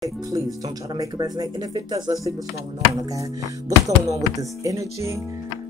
please don't try to make it resonate. And if it does, let's see what's going on, okay? What's going on with this energy?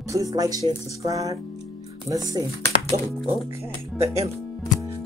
Please like, share, and subscribe. Let's see. Oh, okay. The Emperor.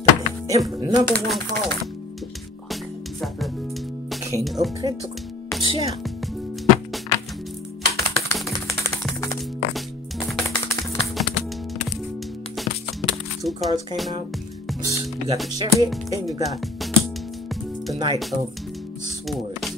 The Emperor, number one card. Okay. Is that the King of Pentacles? Yeah. Two cards came out. You got the Chariot and you got the Knight of Swords.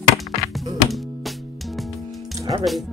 Mm. Already.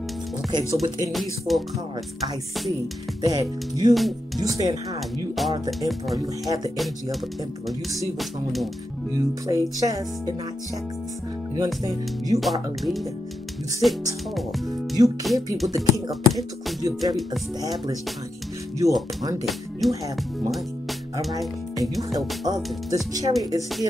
Okay, so within these four cards, I see that you you stand high. You are the emperor. You have the energy of an emperor. You see what's going on. You play chess and not checkers. You understand? You are a leader. You sit tall. You give people the king of pentacles. You're very established, honey. You're abundant. You have money. All right? And you help others. This chariot is here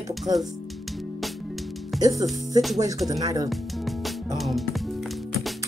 because it's a situation because the Knight of um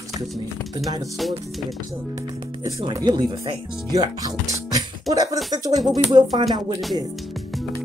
excuse me, the Knight of Swords is here too. It seems like you're leaving fast. You're out. Whatever the situation, but we will find out what it is.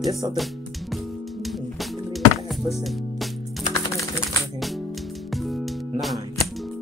There's something. Hmm, Listen. Nine.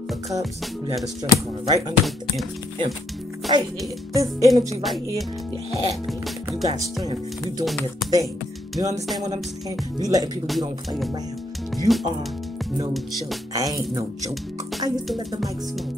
The cups. We got the strength card right underneath the imp. imp. Right here. This energy right here. You're happy. You got strength. You're doing your thing. You understand what I'm saying? You letting people you don't play around. You are no joke. I ain't no joke. I used to let the mic smoke.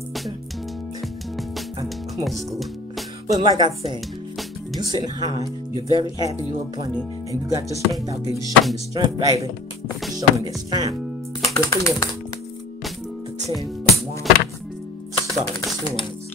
I'm old school. But like I said, you sitting high, you're very happy, you're abundant, and you got your strength out there. You're showing your strength, baby. You're showing your strength. Good for you. The Ten of Wands, Sorry, Swords,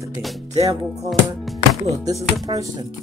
the Devil card. Look, this is a person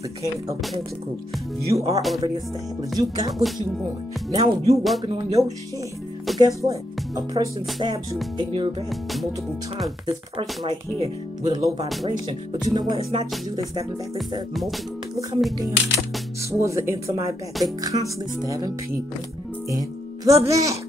the King of Pentacles. You are already established. You got what you want. Now you working on your shit. But guess what? A person stabs you in your back multiple times. This person right here with a low vibration. But you know what? It's not just you they stabbing back. They stabbed multiple. Look how many damn swords are into my back. They're constantly stabbing people in the back.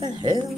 The hell?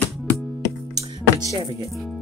The chariot.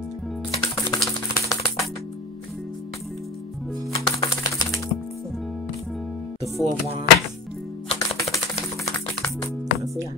The four wands. Let's see.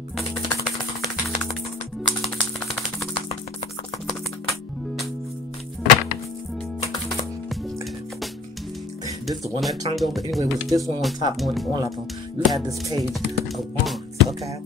This is the one that turned over anyway, with this one on top than all of them. You have this page of wands, okay?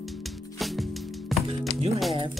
You have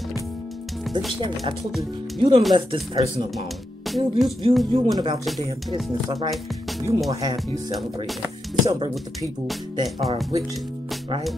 the chariot. I told you, you done left this person alone. You, you, you, you went about your damn business, all right? You more happy, you celebrating. You celebrate with the people that are with you, right?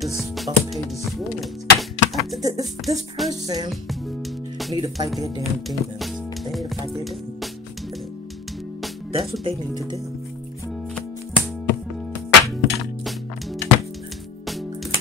This of swords. This, this person need to fight their damn demons. They need to fight their demons. That's what they need to do.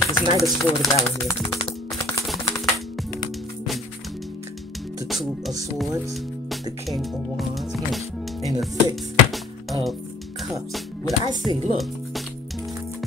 This Knight of Swords out here. The Two of Swords, the King of Wands, and the Six of Cups. What I see, look.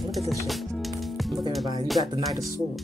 Look at this shit. Look, at everybody. You got the Knight of Swords.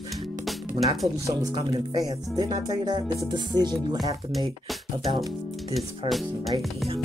When I told you something was coming in fast, didn't I tell you that? It's a decision you have to make about this person right here.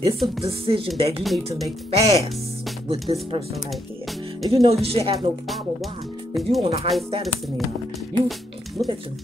It's a decision that you need to make fast with this person right here. And you know you should have no problem. Why? If you on a higher status than are, you look at you.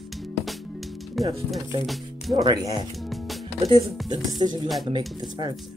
You have strength, baby. You already have it. But there's a, decision you have to make with this person.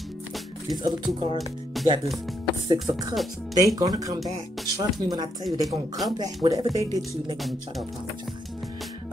These other two cards, you got this Six of Cups. They're gonna come back. Trust me when I tell you, they're gonna come back. Whatever they did to you, they're gonna try to apologize.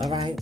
All right?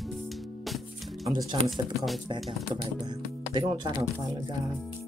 I'm just trying to set the cards back out the right way. they gonna try to apologize.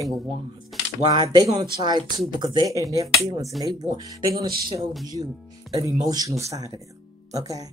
King of Wands. Why? They're going to try to, because they're in their feelings and they want, they're to show you an emotional side of them. Okay?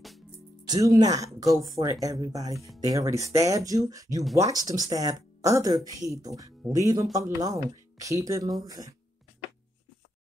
Do not go for it, everybody. They already stabbed you. You watch them stab other people. Leave them alone. Keep it moving.